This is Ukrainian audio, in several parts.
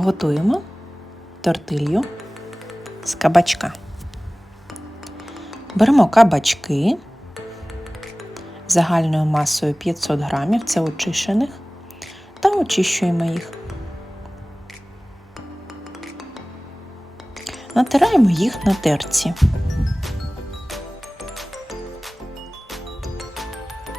Готуємо тортилью з кабачка. Беремо кабачки загальною масою 500 грамів, це очищених, та очищуємо їх. Натираємо їх на терці.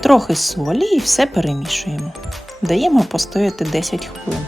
Трохи солі і все перемішуємо. Даємо постояти 10 хвилин.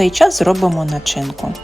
Цей час зробимо начинку.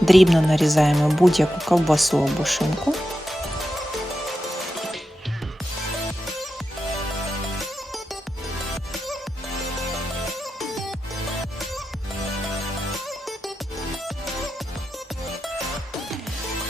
Дрібно нарізаємо будь-яку ковбасу або шинку.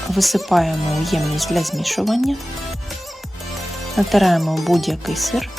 Висипаємо у ємність для змішування. Натираємо будь-який сир.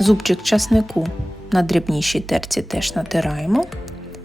Зубчик часнику на дрібнішій терці теж натираємо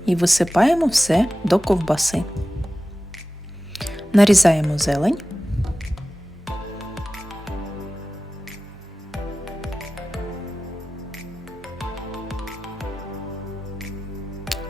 і висипаємо все до ковбаси. Нарізаємо зелень.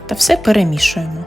Та все перемішуємо.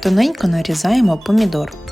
Тоненько нарізаємо помідор.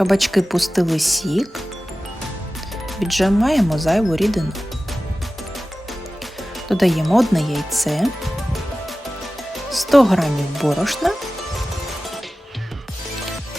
Кабачки пустили сік, віджимаємо зайву рідину. Додаємо одне яйце, 100 г борошна,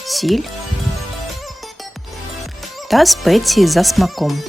сіль та спеції за смаком.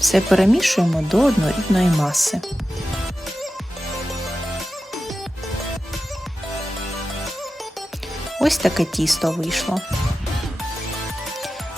Все перемішуємо до однорідної маси. Ось таке тісто вийшло.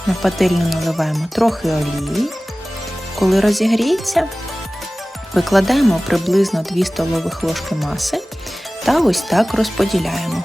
На пательню наливаємо трохи олії. Коли розігріється, викладаємо приблизно 2 столових ложки маси та ось так розподіляємо.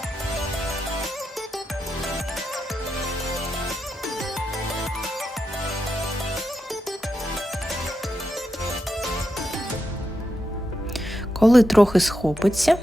Коли трохи схопиться,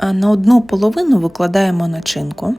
а на одну половину викладаємо начинку.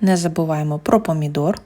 Не забуваємо про помідор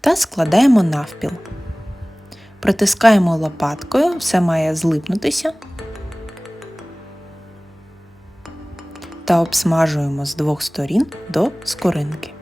та складаємо навпіл. Притискаємо лопаткою, все має злипнутися та обсмажуємо з двох сторін до скоринки.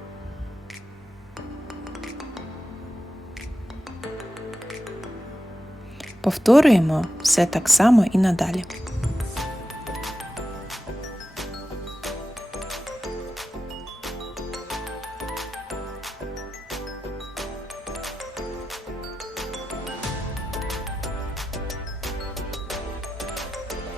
Повторюємо все так само і надалі.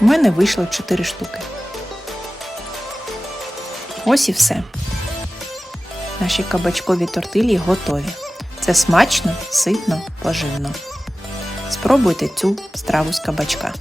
У мене вийшло 4 штуки. Ось і все. Наші кабачкові тортилі готові. Це смачно, ситно, поживно. Спробуйте цю страву з кабачка.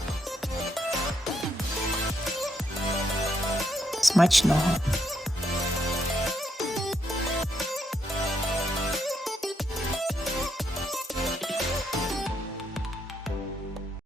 Смачного!